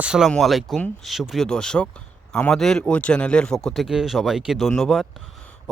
আসসালামু আলাইকুম, সুপ্রিয় দর্শক। আমাদের ওই চ্যানেলের পক্ষ থেকে সবাইকে ধন্যবাদ।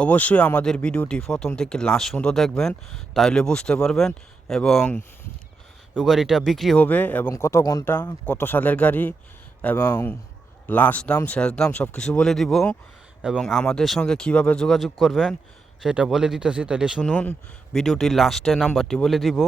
অবশ্যই আমাদের ভিডিওটি প্রথম থেকে লাস্ট পর্যন্ত দেখবেন, তাইলে বুঝতে পারবেন এবং এই গাড়িটা বিক্রি হবে এবং কত ঘণ্টা, কত সালের গাড়ি এবং লাস্ট দাম, শেষ দাম সব কিছু বলে দিব এবং আমাদের সঙ্গে কীভাবে যোগাযোগ করবেন সেটা বলে দিতেছি তাহলে শুনুন। ভিডিওটির লাস্টে নাম্বারটি বলে দিব,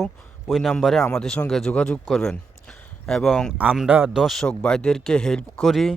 ওই নাম্বারে আমাদের সঙ্গে যোগাযোগ করবেন। এবং আমরা দর্শক ভাইদেরকে হেল্প করি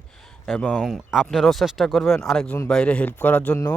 এবং আপনারাও চেষ্টা করবেন আরেকজন বাইরে হেল্প করার জন্য।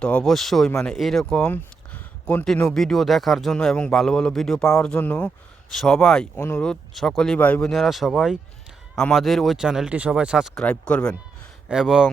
তো অবশ্যই মানে এইরকম কন্টিনিউ ভিডিও দেখার জন্য এবং ভালো ভালো ভিডিও পাওয়ার জন্য সবাই অনুরোধ, সকলেই ভাই বোনেরা সবাই আমাদের ওই চ্যানেলটি সবাই সাবস্ক্রাইব করবেন। এবং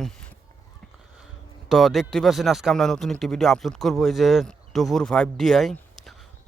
তো দেখতে পাচ্ছেন আজকে আমরা নতুন একটি ভিডিও আপলোড করব, এই যে টুফুর ফাইভ ডিআই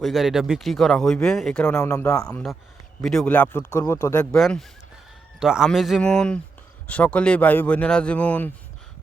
ওই গাড়িটা বিক্রি করা হইবে, এই কারণে আমরা আমরা ভিডিওগুলো আপলোড করব, তো দেখবেন। তো আমি যেমন, সকলেই ভাই বোনেরা যেমন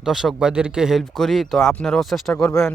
দর্শক ভাইদেরকে হেল্প করি, তো আপনারাও চেষ্টা করবেন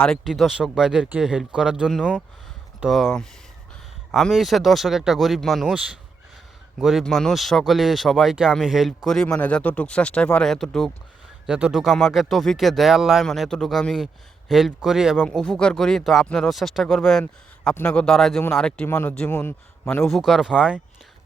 আরেকটি দর্শক ভাইদেরকে হেল্প করার জন্য। তো আমি সে দর্শক একটা গরিব মানুষ গরিব মানুষ, সকলে সবাইকে আমি হেল্প করি মানে যতটুক চেষ্টায় পারে এতটুক, যতটুক আমাকে তফিকে দেয়ার লাই মানে এতটুকু আমি হেল্প করি এবং উপকার করি, তো আপনারাও চেষ্টা করবেন। আপনাকে দ্বারাই যেমন আরেকটি মানুষ যেমন মানে উপকার পায়।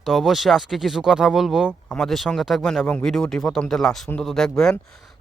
তো অবশ্যই আজকে কিছু কথা বলব, আমাদের সঙ্গে থাকবেন এবং ভিডিওটি প্রথম থেকে লাস্ট পর্যন্ত দেখবেন,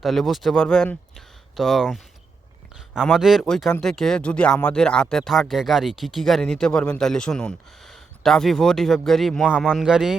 তাহলে বুঝতে পারবেন। তো আমাদের ওইখান থেকে যদি আমাদের হাতে থাকে গাড়ি, কী কী গাড়ি নিতে পারবেন তাহলে শুনুন। টাফি ফোর্টি ফাইভ গাড়ি, মহামান গাড়ি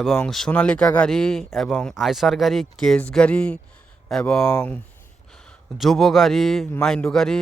এবং সোনালিকা গাড়ি এবং আইসার গাড়ি কেস গাড়ি এবং যুব গাড়ি মাইন্ডু গাড়ি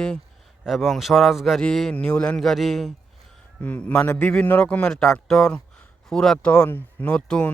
এবং স্বরাজ গাড়ি নিউল্যান্ড গাড়ি মানে বিভিন্ন রকমের ট্রাক্টর, পুরাতন, নতুন,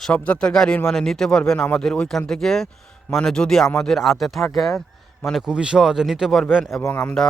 সব জাতের গাড়ি মানে নিতে পারবেন আমাদের ওইখান থেকে। মানে যদি আমাদের হাতে থাকে মানে খুবই সহজে নিতে পারবেন এবং আমরা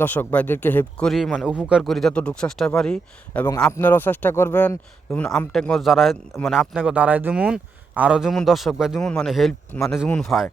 দর্শক ভাইদেরকে হেল্প করি মানে উপকার করি যতটুকু চেষ্টা পারি এবং আপনারাও চেষ্টা করবেন। যেমন আপনাকে যারা মানে আপনাকে দাঁড়ায় যেমন আরও যেমন দর্শক ভাই যেমন মানে হেল্প মানে যেমন পায়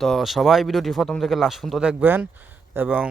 তো সবাই ভিডিওটি প্রথম থেকে লাস্ট পর্যন্ত দেখবেন এবং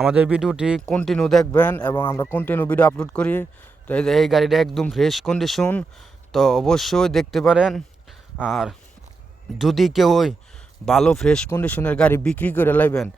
আমাদের ভিডিওটি কন্টিনিউ দেখবেন এবং আমরা কন্টিনিউ ভিডিও আপলোড করি। তো এই গাড়িটা একদম ফ্রেশ কন্ডিশন তো অবশ্যই দেখতে পারেন। আর যদি কেউ ওই ভালো ফ্রেশ কন্ডিশনের গাড়ি বিক্রি করে লাইবেন,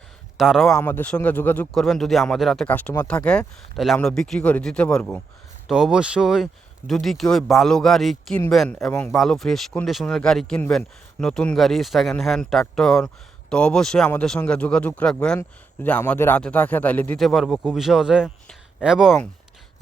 তারাও আমাদের সঙ্গে যোগাযোগ করবেন। যদি আমাদের হাতে কাস্টমার থাকে, তাহলে আমরা বিক্রি করে দিতে পারব। তো অবশ্যই যদি কেউ ভালো গাড়ি কিনবেন এবং ভালো ফ্রেশ কন্ডিশনের গাড়ি কিনবেন, নতুন গাড়ি সেকেন্ড হ্যান্ড ট্রাক্টর তো অবশ্যই আমাদের সঙ্গে যোগাযোগ রাখবেন। যদি আমাদের হাতে থাকে তাহলে দিতে পারব খুবই সহজে। এবং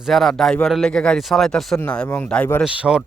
যারা ড্রাইভারের লেগে গাড়ি চালাইতেছেন না এবং ড্রাইভারের শর্ট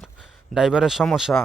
ড্রাইভারের সমস্যা,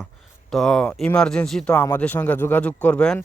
তো ইমার্জেন্সি তো আমাদের সঙ্গে যোগাযোগ করবেন।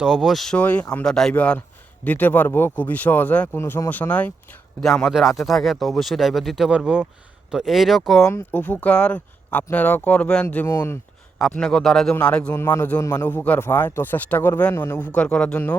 তো অবশ্যই আমরা ড্রাইভার দিতে পারব খুবই সহজে, কোনো সমস্যা নাই। যদি আমাদের হাতে থাকে, তো অবশ্যই ড্রাইভার দিতে পারব। তো এই রকম উপকার আপনারা করবেন, যেমন আপনাকে দ্বারা যেমন আরেকজন মানুষ যেমন মানে উপকার পায়, তো চেষ্টা করবেন মানে উপকার করার জন্য।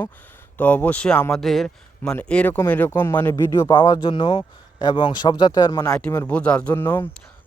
তো অবশ্যই আমাদের মানে এরকম এরকম মানে ভিডিও পাওয়ার জন্য এবং সব জাতের মানে আইটেমের বোঝার জন্য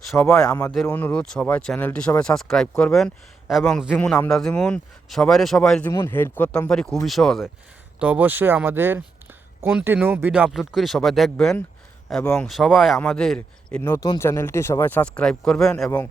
সবাই আমাদের অনুরোধ, সবাই চ্যানেলটি সবাই সাবস্ক্রাইব করবেন এবং যেমন আমরা যেমন সবাইরে সবাই যেমন হেল্প করতাম পারি খুবই সহজে। তো অবশ্যই আমাদের কন্টিনিউ ভিডিও আপলোড করি সবাই দেখবেন। এবং সবাই আমাদের এই নতুন চ্যানেলটি সবাই সাবস্ক্রাইব করবেন এবং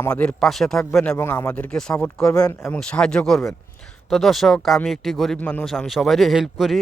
আমাদের পাশে থাকবেন এবং আমাদেরকে সাপোর্ট করবেন এবং সাহায্য করবেন। তো দর্শক, আমি একটি গরিব মানুষ, আমি সবাইরই হেল্প করি।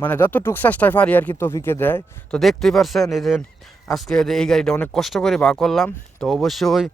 মানে যতটুকু চেষ্টায় পারি আর কি তফিকে দেয়। তো দেখতেই পারছেন এই যে আজকে এই গাড়িটা অনেক কষ্ট করে বার করলাম। তো অবশ্যই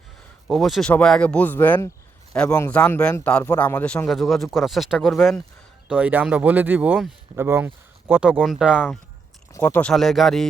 অবশ্যই সবাই আগে বুঝবেন এবং জানবেন, তারপর আমাদের সঙ্গে যোগাযোগ করার চেষ্টা করবেন। তো এটা আমরা বলে দিব এবং কত ঘণ্টা, কত সালে গাড়ি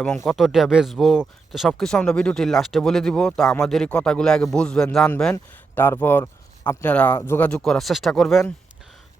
এবং কতটা বেচবো, তো সব কিছু আমরা ভিডিওটির লাস্টে বলে দিব। তো আমাদের এই কথাগুলো আগে বুঝবেন, জানবেন, তারপর আপনারা যোগাযোগ করার চেষ্টা করবেন।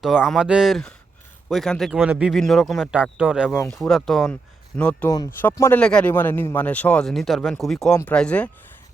তো আমাদের ওইখান থেকে মানে বিভিন্ন রকমের ট্রাক্টর এবং পুরাতন, নতুন, সব মডেলের গাড়ি মানে মানে সহজে নিতে পারবেন খুবই কম প্রাইসে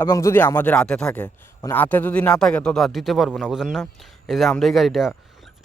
এবং যদি আমাদের হাতে থাকে। মানে হাতে যদি না থাকে তো তো আর দিতে পারব না, বুঝেন না? এই যে আমরা এই গাড়িটা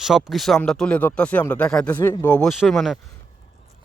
সব কিছু আমরা তুলে ধরতেছি, আমরা দেখাইতেছি অবশ্যই মানে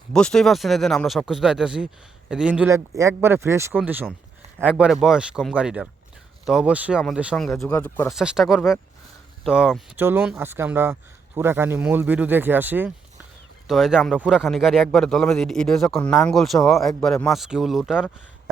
বুঝতেই পারছেন যে আমরা সব কিছু দেখাইতেছি এই যে ইঞ্জুল একবারে ফ্রেশ কন্ডিশন একবারে বয়স কম গাড়িটার। তো অবশ্যই আমাদের সঙ্গে যোগাযোগ করার চেষ্টা করবেন। তো চলুন, আজকে আমরা পুরাখানি মূল ভিডিও দেখে আসি। তো এই যে আমরা পুরাখানি গাড়ি একবারে দলামে এটা যখন নাঙ্গল সহ একবারে মাস্কিউল উটার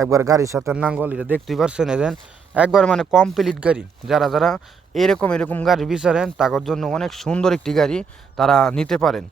একবার গাড়ির সাথে নাঙ্গল, এটা দেখতেই পারছেন এদেন একবার মানে কমপ্লিট গাড়ি। যারা যারা এরকম এরকম গাড়ি বিচারেন, তাদের জন্য অনেক সুন্দর একটি গাড়ি তারা নিতে পারেন।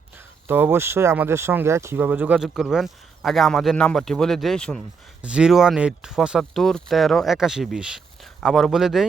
তো অবশ্যই আমাদের সঙ্গে কীভাবে যোগাযোগ করবেন, আগে আমাদের নাম্বারটি বলে দেই, শুনুন, জিরো ওয়ান এইট পঁচাত্তর তেরো একাশি বিশ। আবার বলে দেই,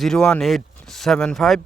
zero one eight seven five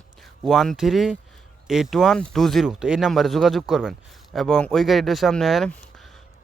one three eight one two zero. তো এই নাম্বারে যোগাযোগ করবেন এবং ওই গাড়িটা হচ্ছে আপনার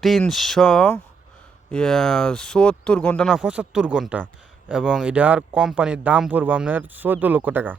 তিনশো সত্তর ঘণ্টা না পঁচাত্তর ঘণ্টা এবং এটার কোম্পানির দাম পড়বে আপনার চোদ্দ লক্ষ টাকা।